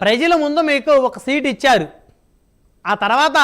ప్రజల ముందు మీకు ఒక సీట్ ఇచ్చారు. ఆ తర్వాత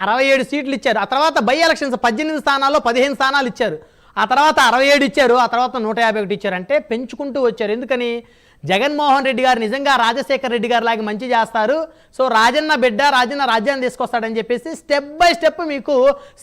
అరవై ఏడు సీట్లు ఇచ్చారు. ఆ తర్వాత బై ఎలక్షన్స్ పద్దెనిమిది స్థానాల్లో పదిహేను స్థానాలు ఇచ్చారు. ఆ తర్వాత అరవై ఏడు ఇచ్చారు. ఆ తర్వాత నూట యాభై ఒకటి ఇచ్చారు. అంటే పెంచుకుంటూ వచ్చారు. ఎందుకని? జగన్మోహన్ రెడ్డి గారు నిజంగా రాజశేఖర్ రెడ్డి గారు లాగా మంచి చేస్తారు. సో రాజన్న బిడ్డ రాజన్న రాజ్యాన్ని తీసుకొస్తాడని చెప్పేసి స్టెప్ బై స్టెప్ మీకు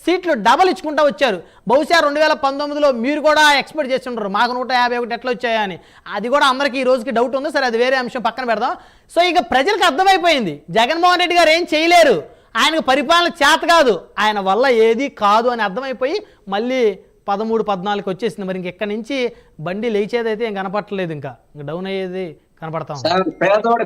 సీట్లు డబల్ ఇచ్చుకుంటూ వచ్చారు. బహుశా రెండు వేల పంతొమ్మిదిలో మీరు కూడా ఎక్స్పెక్ట్ చేసి ఉండరు మాకు నూట యాభై ఒకటి ఎట్లా వచ్చాయని. అది కూడా అందరికీ ఈ రోజుకి డౌట్ ఉంది. సరే అది వేరే అంశం పక్కన పెడదాం. సో ఇక ప్రజలకు అర్థమైపోయింది. జగన్మోహన్ రెడ్డి గారు ఏం చేయలేరు. ఆయనకు పరిపాలన చేత కాదు. ఆయన వల్ల ఏది కాదు అని అర్థమైపోయి మళ్ళీ పదమూడు పద్నాలుగు వచ్చేసింది. మరి ఇంకెక్కడి నుంచి బండి లేచేదైతే ఏం కనపడలేదు ఇంకా. డౌన్ అయ్యేది కనపడతాం పేదోడి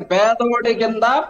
పేదోడి కింద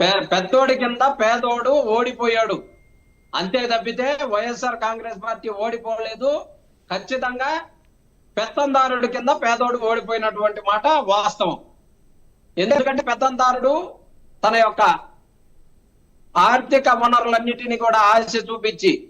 పే- పెద్దోడి కింద పేదోడు ఓడిపోయాడు. అంతే తప్పితే వైఎస్ఆర్ కాంగ్రెస్ పార్టీ ఓడిపోలేదు. ఖచ్చితంగా పెత్తందారుడి కింద పేదోడు ఓడిపోయినటువంటి మాట వాస్తవం. ఎందుకంటే పెత్తందారుడు తన యొక్క ఆర్థిక వనరులన్నిటినీ కూడా ఆశ చూపించి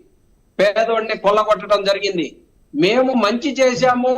పేదోడిని కొల్లగొట్టడం జరిగింది మేము మంచి చేశాము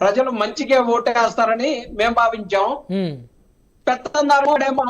ప్రజలు మంచిగా ఓటేస్తారని మేము భావించాం ఉమ్. పెత్తందారుడేమో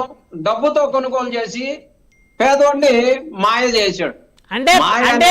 డబ్బుతో కొనుగోలు చేసి పేదోడిని మాయ చేశాడు అంటే అంటే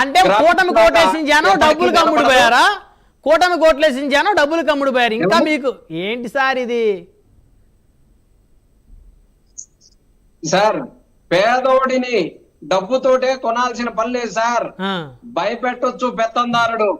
అంటే కూటమి కోటేసిన జనం డబ్బులు కమ్ముడు. పోయారా కూటమి కోట్లేసిన జనం డబ్బులు కమ్ముడు పోయారు ఇంకా? మీకు ఏంటి సార్ ఇది సార్ పేదోడిని డబ్బుతోటే కొనాల్సిన పని లేదు సార్ భయపెట్టొచ్చు పెత్తందారుడు.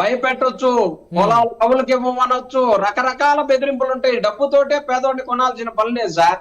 భయపెట్టొచ్చు. పొలాలు కవులకి ఇవ్వమనొచ్చు. రకరకాల బెదిరింపులు ఉంటాయి డబ్బుతోటే పేదోడిని కొనాల్సిన పని లేదు సార్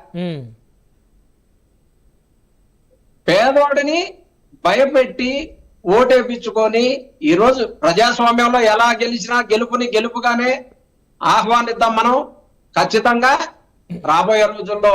పేదోడిని భయపెట్టి ఓటేపించుకొని ఈ రోజు ప్రజాస్వామ్యంలో ఎలా గెలిచినా గెలుపుని గెలుపుగానే ఆహ్వానిద్దాం మనం. ఖచ్చితంగా రాబోయే రోజుల్లో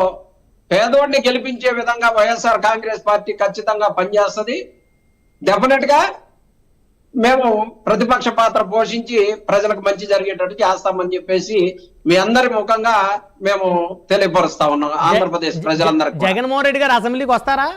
పేదోడిని గెలిపించే విధంగా వైఎస్ఆర్ కాంగ్రెస్ పార్టీ ఖచ్చితంగా పనిచేస్తుంది. డెఫినెట్గా మేము ప్రతిపక్ష పాత్ర పోషించి ప్రజలకు మంచి జరిగేటట్టు చేస్తామని చెప్పేసి మీ అందరి ముఖంగా మేము తెలియపరుస్తా ఉన్నాం ఆంధ్రప్రదేశ్ ప్రజలందరికీ. జగన్మోహన్ రెడ్డి గారు అసెంబ్లీకి వస్తారా?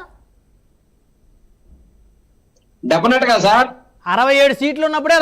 డెఫినెట్గా సార్. అరవై ఏడు సీట్లు ఉన్నప్పుడే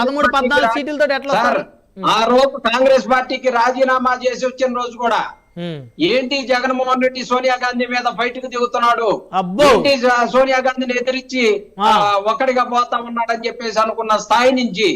పదమూడు పద్నాలుగు సీట్లతో ఎట్లా ఆ రోజు కాంగ్రెస్ పార్టీకి రాజీనామా చేసి వచ్చిన రోజు కూడా ఏంటి జగన్మోహన్ రెడ్డి సోనియా గాంధీ మీద బయటకు దిగుతున్నాడు. ఏంటి సోనియా గాంధీని ఎదిరించి ఒక్కడిగా పోతా ఉన్నాడని చెప్పేసి అనుకున్న స్థాయి నుంచి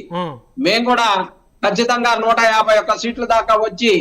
మేము కూడా ఖచ్చితంగా నూట యాభై ఒక్క సీట్ల దాకా వచ్చి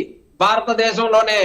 భారతదేశంలోనే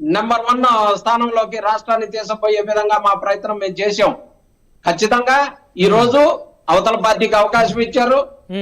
నెంబర్ వన్ స్థానంలోకి రాష్ట్రాన్ని తీసుకుపోయే విధంగా మా ప్రయత్నం మేము చేశాం. ఖచ్చితంగా ఈ రోజు అవతల పార్టీకి అవకాశం ఇచ్చారు.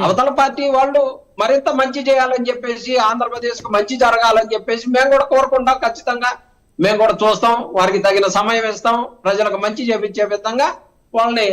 అవతల పార్టీ వాళ్ళు మరింత మంచి చేయాలని చెప్పేసి ఆంధ్రప్రదేశ్కు మంచి జరగాలని చెప్పేసి మేము కూడా కోరుకుంటాం ఖచ్చితంగా. మేము కూడా చూస్తాం వారికి తగిన సమయం ఇస్తాం ప్రజలకు మంచి చేపించే విధంగా వాళ్ళని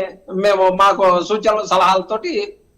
మేము మాకు సూచనలు సలహాలతోటి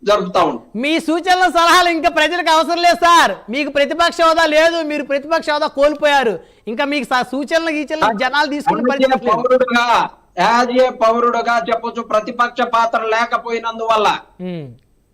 జరుపుతా ఉంటాం. మీ సూచనలు సలహాలు ఇంకా ప్రజలకు అవసరం లేదు సార్. మీకు ప్రతిపక్ష హోదా లేదు మీరు ప్రతిపక్ష హోదా కోల్పోయారు. ఇంకా మీకు సూచనలు గీచనలు జనాలు తీసుకునే పౌరుడుగా యాజ్ ఏ పౌరుడుగా చెప్పొచ్చు ప్రతిపక్ష పాత్ర లేకపోయినందువల్ల.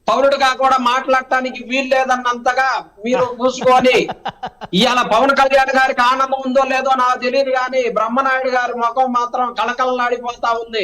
పౌరుడుగా కూడా మాట్లాడటానికి వీలు లేదన్నంతగా మీరు చూసుకొని ఇవాళ పవన్ కళ్యాణ్ గారికి ఆనందం ఉందో లేదో నాకు తెలియదు కానీ బ్రహ్మనాయుడు గారి ముఖం మాత్రం కలకలలాడిపోతా ఉంది.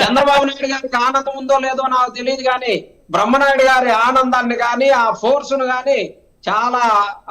చంద్రబాబు నాయుడు గారికి ఆనందం ఉందో లేదో నాకు తెలియదు కానీ బ్రహ్మనాయుడు గారి ఆనందాన్ని కానీ ఆ ఫోర్స్ను కానీ చాలా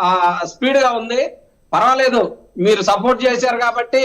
ఆ స్పీడ్గా ఉంది. పర్వాలేదు మీరు సపోర్ట్ చేశారు కాబట్టి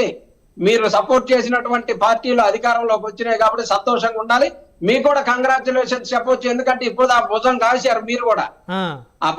మీరు సపోర్ట్ చేసినటువంటి పార్టీలు అధికారంలోకి వచ్చినాయి కాబట్టి సంతోషంగా ఉండాలి. మీకు కూడా కంగ్రాచులేషన్స్ చెప్పొచ్చు. ఎందుకంటే ఇప్పుడు ఆ భుజం కాశారు మీరు కూడా. ఆ.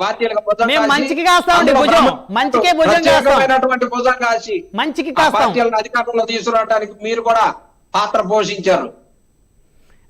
పార్టీలకు భుజం మంచికి భుజం. మంచికే కాసి మంచికి పార్టీలను అధికారంలో తీసుకురావడానికి మీరు కూడా పాత్ర పోషించారు.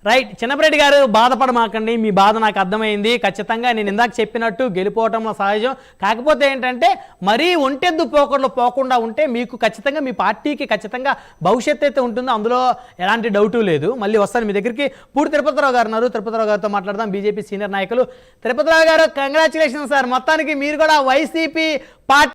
రైట్ చిన్నపరెడ్డి గారు బాధపడమాకండి మీ బాధ నాకు అర్థమైంది. ఖచ్చితంగా నేను ఇందాక చెప్పినట్టు గెలిపోవటంలో సహజం. కాకపోతే ఏంటంటే మరీ ఒంటెద్దు పోకుండా పోకుండా ఉంటే మీకు ఖచ్చితంగా మీ పార్టీకి ఖచ్చితంగా భవిష్యత్తు అయితే ఉంటుందో అందులో ఎలాంటి డౌటు లేదు. మళ్ళీ వస్తాను మీ దగ్గరికి. పూర్తి తిరుపతిరావు గారు ఉన్నారు. తిరుపతిరావు గారితో మాట్లాడదాం. బీజేపీ సీనియర్ నాయకులు. తిరుపతిరావు గారు కంగ్రాచులేషన్ సార్ మొత్తానికి మీరు కూడా వైసీపీ పార్టీ